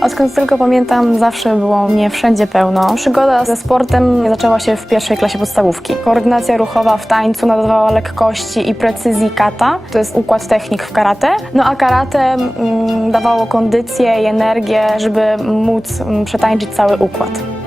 Odkąd tylko pamiętam, zawsze było mnie wszędzie pełno. Przygoda ze sportem zaczęła się w pierwszej klasie podstawówki. Koordynacja ruchowa w tańcu nadawała lekkości i precyzji kata. To jest układ technik w karate. No a karate mm, dawało kondycję i energię, żeby móc mm, przetańczyć cały układ.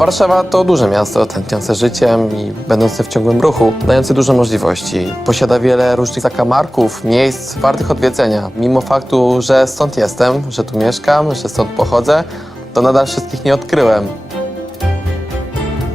Warszawa to duże miasto, tętniące życiem i będące w ciągłym ruchu, dające dużo możliwości. Posiada wiele różnych zakamarków, miejsc wartych odwiedzenia. Mimo faktu, że stąd jestem, że tu mieszkam, że stąd pochodzę, to nadal wszystkich nie odkryłem.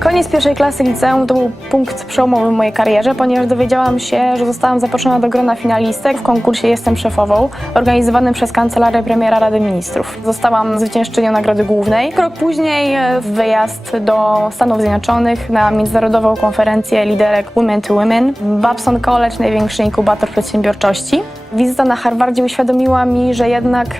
Koniec pierwszej klasy liceum to był punkt przełomowy w mojej karierze, ponieważ dowiedziałam się, że zostałam zaproszona do grona finalistek w konkursie Jestem szefową, organizowanym przez Kancelarię Premiera Rady Ministrów. Zostałam zwyciężczynią Nagrody Głównej. Krok później e, wyjazd do Stanów Zjednoczonych na międzynarodową konferencję liderek Women to Women. Babson College, największy inkubator przedsiębiorczości. Wizyta na Harvardzie uświadomiła mi, że jednak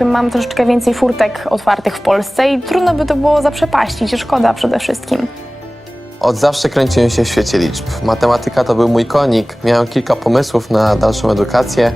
mam troszeczkę więcej furtek otwartych w Polsce i trudno by to było zaprzepaścić, szkoda przede wszystkim. Od zawsze kręciłem się w świecie liczb. Matematyka to był mój konik. Miałem kilka pomysłów na dalszą edukację.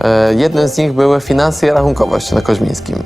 E, Jednym z nich były finanse i rachunkowość na Koźmińskim.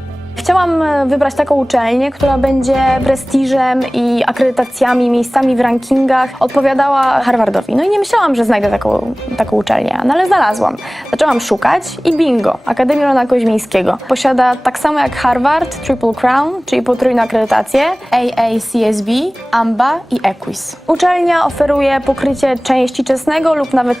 Chciałam e, wybrać taką uczelnię, która będzie prestiżem i akredytacjami, miejscami w rankingach odpowiadała Harvardowi. No i nie myślałam, że znajdę taką, taką uczelnię, no ale znalazłam. Zaczęłam szukać i bingo, Akademia Rona Koźmińskiego. Posiada tak samo jak Harvard, Triple Crown, czyli potrójną akredytację, AACSB, AMBA i EQUIS. Uczelnia oferuje pokrycie części czesnego lub nawet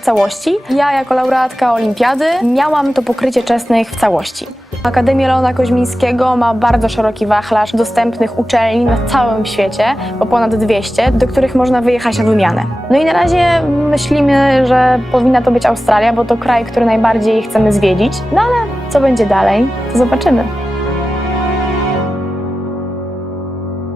całości. Ja jako laureatka olimpiady miałam to pokrycie czesnych w całości. Akademia Leona Koźmińskiego ma bardzo szeroki wachlarz dostępnych uczelni na całym świecie, bo ponad 200, do których można wyjechać na wymianę. No i na razie myślimy, że powinna to być Australia, bo to kraj, który najbardziej chcemy zwiedzić. No ale co będzie dalej, to zobaczymy.